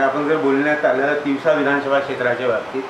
सांगा आपण जर बोलण्यात आलं तिवसा विधानसभा क्षेत्राच्या बाबतीत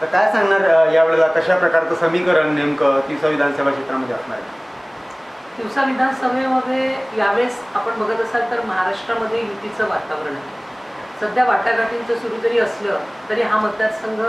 तर काय सांगणार यावेळेला कशा प्रकारचं समीकरण नेमकं तिवसा विधानसभा क्षेत्रामध्ये असणार आहे? दिवसा विधानसभेमध्ये यावेळेस आपण बघत असाल तर महाराष्ट्रामध्ये युतीचं वातावरण आहे. सध्या वाटाघाटींचं सुरू जरी असलं तरी हा मतदारसंघ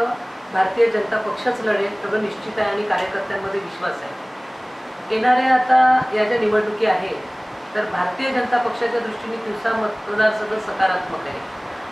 भारतीय जनता पक्षच लढेल सगळं निश्चित आहे आणि कार्यकर्त्यांमध्ये विश्वास आहे. येणाऱ्या आता या ज्या निवडणुकी आहेत तर भारतीय जनता पक्षाच्या दृष्टीने दिवसा मतदारसंघ सकारात्मक आहे.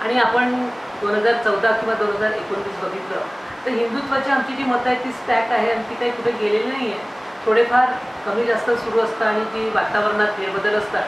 आणि आपण दोन हजार चौदा किंवा दोन हजार एकोणवीस बघितलं तर हिंदुत्वाची आमची जी मतं आहेत ती स्टॅक आहे आणि ती काही कुठे गेलेली नाही आहे. थोडेफार कमी जास्त सुरू असतं आणि जी वातावरणात फेरबदल असतात.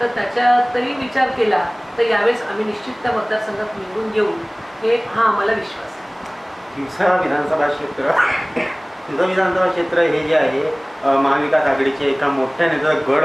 तर त्याच्यातही विचार केला तर यावेळेस आम्ही निश्चित त्या मतदारसंघात निवडून घेऊ हे हा आम्हाला विश्वास आहे. विधानसभा क्षेत्र तिवसा विधानसभा क्षेत्र हे जे आहे महाविकास आघाडीचे एका मोठ्या नेत्याचा गड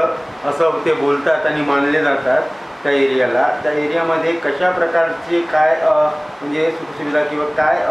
असं ते बोलतात आणि मानले जातात त्या एरियाला. त्या एरियामध्ये कशा प्रकारचे काय म्हणजे सुखसुविधा किंवा काय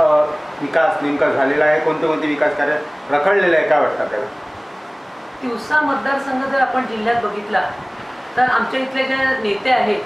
विकास नेमका झालेला आहे? कोणते कोणते विकास कार्य रखडलेलं आहे? काय वाटतं आपल्याला? तिवसा मतदारसंघ जर आपण जिल्ह्यात बघितला तर आमच्या इथले जे नेते आहेत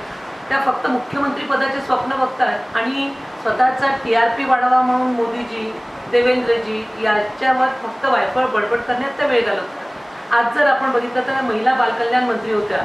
त्या फक्त मुख्यमंत्री पदाचे स्वप्न बघतात आणि स्वतःचा टी आर पी वाढावा म्हणून मोदीजी देवेंद्रजी याच्यावर फक्त वायफळ बडबड करण्यात त्या वेळ घालवतात. आज जर आपण बघितलं तर महिला बालकल्याण मंत्री होत्या.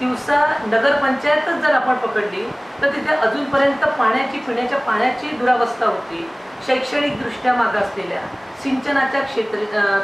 तिवसा नगरपंचायतच जर आपण पकडली तर तिथे अजूनपर्यंत पाण्याची पिण्याच्या पाण्याची दुरावस्था होती. शैक्षणिकदृष्ट्या मागासलेल्या सिंचनाच्या क्षेत्र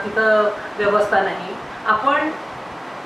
तिथं व्यवस्था नाही. आपण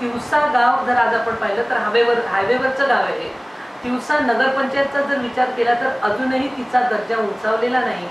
तिवसा गाव जर आज आपण पाहिलं तर हायवेवर हायवेवरचं गाव आहे तिवसा नगरपंचायतचा जर विचार केला तर अजूनही तिचा दर्जा उंचावलेला नाही.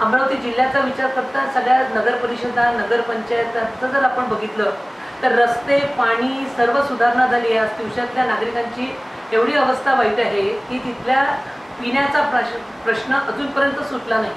अमरावती जिल्ह्याचा विचार करता सगळ्या नगर परिषदा नगरपंचायताचं जर आपण बघितलं तर रस्ते पाणी सर्व सुधारणा झाली आहे. आज तिवशातल्या नागरिकांची एवढी अवस्था वाईट आहे की तिथल्या पिण्याचा प्रश्न प्रश्न अजूनपर्यंत सुटला नाही.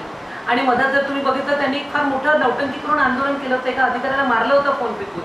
आणि मधात जर तुम्ही बघितलं त्यांनी फार मोठं नौटंकी करून आंदोलन केलं होतं. एका अधिकाऱ्याला मारलं होतं फोन पिकून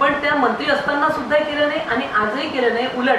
पण त्या मंत्री असताना सुद्धा केलं नाही आणि आजही केलं नाही. उलट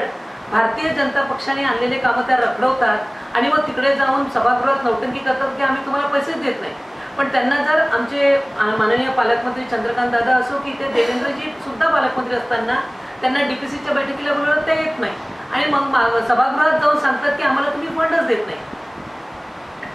भारतीय जनता पक्षाने आणलेले कामं त्या रखडवतात आणि मग तिकडे जाऊन सभागृहात नौटंकी करतात की आम्ही तुम्हाला पैसेच देत नाही. पण त्यांना जर आमचे माननीय पालकमंत्री चंद्रकांत दादा असो की ते देवेंद्रजी सुद्धा पालकमंत्री असताना त्यांना डीपीसीच्या बैठकीला बोलवलं ते येत नाही. आणि मग सभागृहात जाऊन सांगतात की आम्हाला तुम्ही फंडच देत नाही.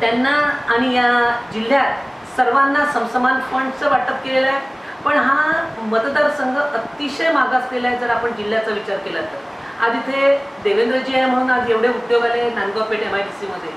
त्यांना आणि या जिल्ह्यात सर्वांना समसमान फंडचं वाटप केलेलं आहे. पण हा मतदारसंघ अतिशय मागासलेला आहे जर आपण जिल्ह्याचा विचार केला तर. आज इथे देवेंद्रजी आहे म्हणून आज एवढे उद्योग आले Nandgaon Peth M I D सीमध्ये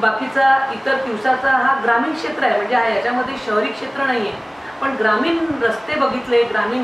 बाकीचा इतर दिवसाचा हा ग्रामीण क्षेत्र आहे म्हणजे हा याच्यामध्ये शहरी क्षेत्र नाही आहे पण ग्रामीण रस्ते बघितले ग्रामीण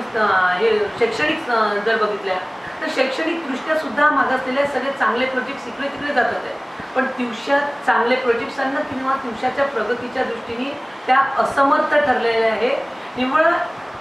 हे शैक्षणिक जर बघितल्या तर शैक्षणिकदृष्ट्या सुद्धा मागासलेले सगळे चांगले प्रोजेक्ट्स इकडे तिकडे जातात आहे पण दिवसात चांगले प्रोजेक्ट्सांना किंवा दिवसाच्या प्रगतीच्या दृष्टीने त्या असमर्थ ठरलेल्या आहे. निव्वळ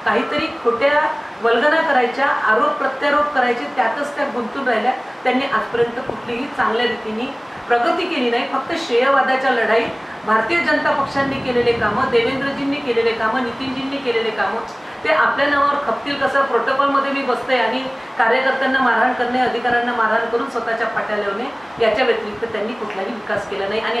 काहीतरी खोट्या वल्गना करायच्या आरोप प्रत्यारोप करायचे त्यातच त्या गुंतून राहिल्या. त्यांनी आजपर्यंत कुठलीही चांगल्या रीतीने प्रगती केली नाही. फक्त श्रेयवादाच्या लढाईत भारतीय जनता पक्षांनी केलेले कामं देवेंद्रजींनी केलेले कामं नितीनजींनी केलेले कामं ते आपल्या नावावर खपतील कसं? प्रोटोकॉलमध्ये मी बसते आणि कार्यकर्त्यांना मारहाण करणे अधिकाऱ्यांना मारहाण करून स्वतःच्या पाट्या लावणे याच्या व्यतिरिक्त त्यांनी कुठलाही विकास केला नाही. आणि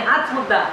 हाच मुद्दा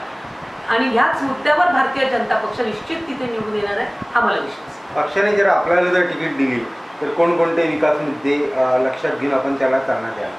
आणि ह्याच मुद्द्यावर भारतीय जनता पक्ष निश्चित तिथे निवडून येणार आहे हा मला विश्वास आहे. पक्षाने जर आपल्याला जर तिकीट दिली तर कोणकोणते विकास मुद्दे लक्षात घेऊन आपण त्याला चालना द्याल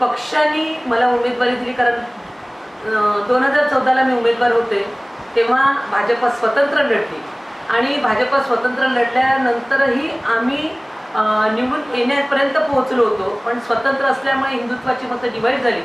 पक्षाने मला उमेदवारी दिली कारण दोन हजार चौदाला मी उमेदवार होते तेव्हा भाजप स्वतंत्र लढली आणि भाजप स्वतंत्र लढल्यानंतरही आम्ही निवडून येण्यापर्यंत पोहोचलो होतो पण स्वतंत्र असल्यामुळे हिंदुत्वाची मतं डिवाईड झाली.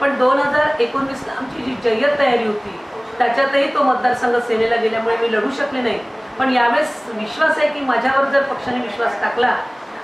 पण दोन हजार एकोणवीसला आमची जी जय्यत तयारी होती त्याच्यातही तो मतदारसंघ सेनेला गेल्यामुळे मी लढू शकले नाही. पण यावेळेस विश्वास आहे की माझ्यावर जर पक्षाने विश्वास टाकला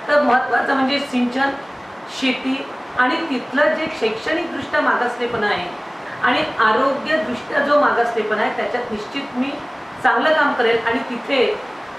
तर महत्त्वाचं म्हणजे सिंचन शेती आणि तिथलं जे शैक्षणिकदृष्ट्या मागासलेपणा आहे आणि आरोग्यदृष्ट्या जो मागासलेपणा आहे त्याच्यात निश्चित मी चांगलं काम करेल आणि तिथे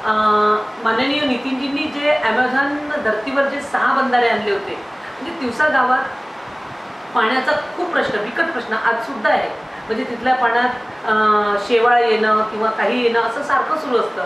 माननीय नितीनजींनी जे ॲमेझॉन धर्तीवर जे सहा बंधारे आणले होते म्हणजे तिवसा गावात पाण्याचा खूप प्रश्न बिकट प्रश्न आज सुद्धा आहे. म्हणजे तिथल्या पाण्यात शेवाळ येणं किंवा काही येणं असं सारखं सुरू असतं.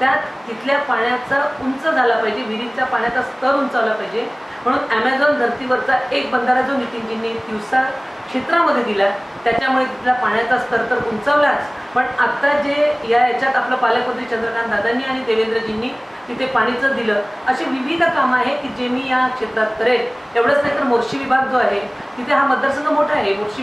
त्यात तिथल्या पाण्याचा उंच झाला पाहिजे विहिरीच्या पाण्याचा स्तर उंचावला पाहिजे. म्हणून ॲमेझॉन धर्तीवरचा एक बंधारा जो नितीनजींनी दिवसा क्षेत्रामध्ये दिला त्याच्यामुळे तिथला पाण्याचा स्तर तर उंचावलाच. पण आत्ता जे या याच्यात आपलं पालकमंत्री चंद्रकांत दादांनी आणि देवेंद्रजींनी तिथे पाणीचं दिलं अशी विविध कामं आहे की जे मी या क्षेत्रात करेल. एवढंच नाही तर मोर्शी विभाग जो आहे तिथे हा मतदारसंघ मोठा आहे. मोर्शी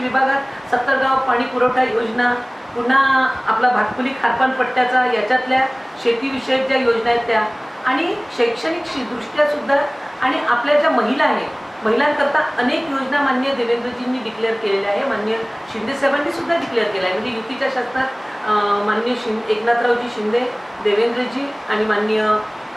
विभागात सत्तर गाव पाणी पुरवठा योजना पुन्हा आपला भातकुली खारपान पट्ट्याचा याच्यातल्या शेतीविषयक ज्या योजना आहेत त्या आणि शैक्षणिक दृष्ट्यासुद्धा आणि आपल्या ज्या महिला आहेत महिलांकरता अनेक योजना मान्य देवेंद्रजींनी डिक्लेअर केलेल्या आहे. मान्य शिंदे साहेबांनी सुद्धा डिक्लेअर केल्या आहे. म्हणजे युतीच्या शासनात मान्य माननीय शिं एकनाथरावजी शिंदे देवेंद्रजी आणि माननीय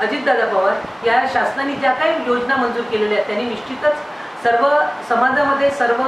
अजितदादा पवार या शासनाने ज्या काही योजना मंजूर केलेल्या आहेत त्यांनी निश्चितच सर्व समाजामध्ये सर्व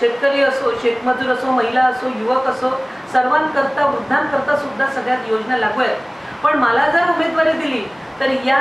शेतकरी असो शेतमजूर असो महिला असो युवक असो सर्वांकरता वृद्धांकरता सुद्धा सगळ्यात योजना लागू आहेत. पण मला जर उमेदवारी दिली तर या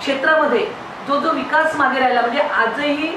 क्षेत्रामध्ये जो जो विकास मागे राहिला म्हणजे आजही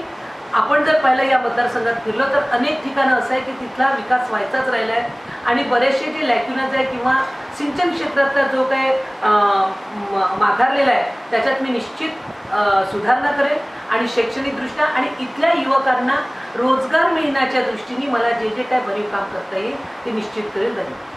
आपण जर पाहिलं या मतदारसंघात फिरलो तर अनेक ठिकाणं असं आहे की तिथला विकास व्हायचाच राहिला आहे आणि बरेचसे जे लॅक्युनज आहे किंवा सिंचन क्षेत्रातला जो काही माघारलेला आहे त्याच्यात मी निश्चित सुधारणा करेन. आणि शैक्षणिकदृष्ट्या आणि इथल्या युवकांना रोजगार मिळण्याच्या दृष्टीने मला जे जे काय भरीव काम करता येईल ते निश्चित करेल धन्यवाद.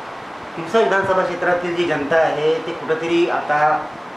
तिवसा विधानसभा क्षेत्रातील जी जनता आहे ती कुठंतरी आता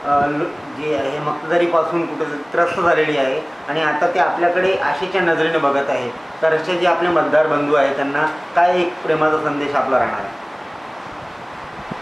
जे आहे मक्तदारीपासून कुठं त्रस्त झालेली आहे आणि आता ते आपल्याकडे आशेच्या नजरेने बघत आहे. तर असे जे आपले मतदार बंधू आहेत त्यांना काय एक प्रेमाचा संदेश आपला राहणार आहे?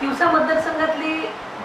तिवसा मतदारसंघातली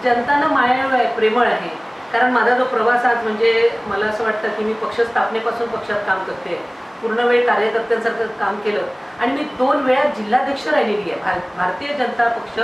जनतानं मायाळ आहे प्रेमळ आहे. कारण माझा जो प्रवास आज म्हणजे मला असं वाटतं की मी पक्ष स्थापनेपासून पक्षात काम करते. पूर्ण वेळ कार्यकर्त्यांसारखं काम केलं. आणि मी दोन वेळा जिल्हाध्यक्ष राहिलेली आहे. भार भारतीय जनता पक्ष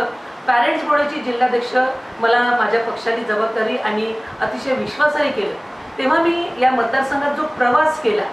पॅरेंट्स बोर्डाची जिल्हाध्यक्ष मला माझ्या पक्षाने जबाबदारी आणि अतिशय विश्वासाने केलं. तेव्हा मी या मतदारसंघात जो प्रवास केला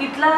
इथला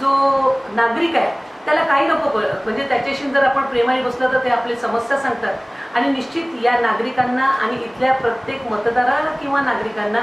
जो नागरिक आहे त्याला काही नको म्हणजे त्याच्याशी जर आपण प्रेमाने बसलं तर ते आपली समस्या सांगतात. आणि निश्चित या नागरिकांना आणि इथल्या प्रत्येक मतदाराला किंवा नागरिकांना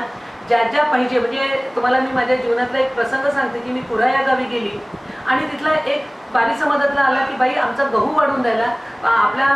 ज्या ज्या पाहिजे म्हणजे तुम्हाला मी माझ्या जीवनातला एक प्रसंग सांगते की मी कुऱ्हा या गावी गेली आणि तिथला एक बारी समाजातला आला की बाई आमचा गहू वाढून द्यायला आपल्या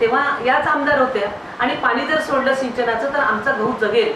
तेव्हा याच आमदार होत्या. आणि पाणी जर सोडलं सिंचनाचं तर आमचा गहू जगेल.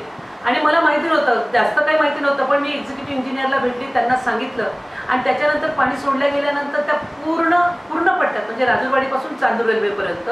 आणि मला माहिती नव्हतं जास्त काही माहिती नव्हतं पण मी एक्झिक्युटिव्ह इंजिनियरला भेटली त्यांना सांगितलं. आणि त्याच्यानंतर पाणी सोडल्या गेल्यानंतर त्या पूर्ण पूर्ण पट्ट्यात म्हणजे राजूरवाडीपासून चांदूर रेल्वेपर्यंत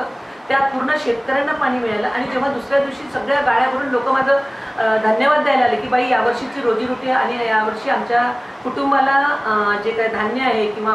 त्या पूर्ण शेतकऱ्यांना पाणी मिळालं. आणि जेव्हा दुसऱ्या दिवशी सगळ्या गाळ्या भरून लोक माझं धन्यवाद द्यायला आले की बाई यावर्षीची रोजीरोटी आणि यावर्षी आमच्या कुटुंबाला जे काही धान्य आहे किंवा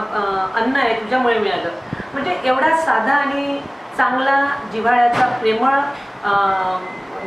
अन्न आहे तुझ्यामुळे मिळालं. म्हणजे एवढा साधा आणि चांगला जिव्हाळ्याचा प्रेमळ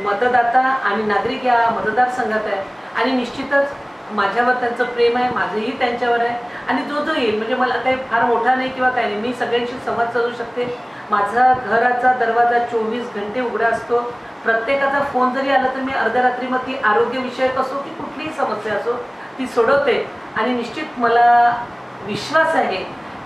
मतदाता आणि नागरिक या मतदारसंघात आहे. आणि निश्चितच माझ्यावर त्यांचं प्रेम आहे माझंही त्यांच्यावर आहे. आणि जो जो येईल म्हणजे मला काही फार मोठा नाही किंवा काही नाही मी सगळ्यांशी संवाद साधू शकते. माझा घराचा दरवाजा चोवीस घंटे उघडा असतो. प्रत्येकाचा फोन जरी आला तर मी अर्ध्या रात्रीमध्ये आरोग्यविषयक असो की कुठलीही समस्या असो ती सोडवते. आणि निश्चित मला विश्वास आहे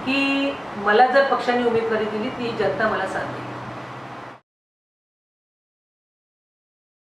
की मला जर पक्षाने उमेदवारी दिली ती जनता मला सांगते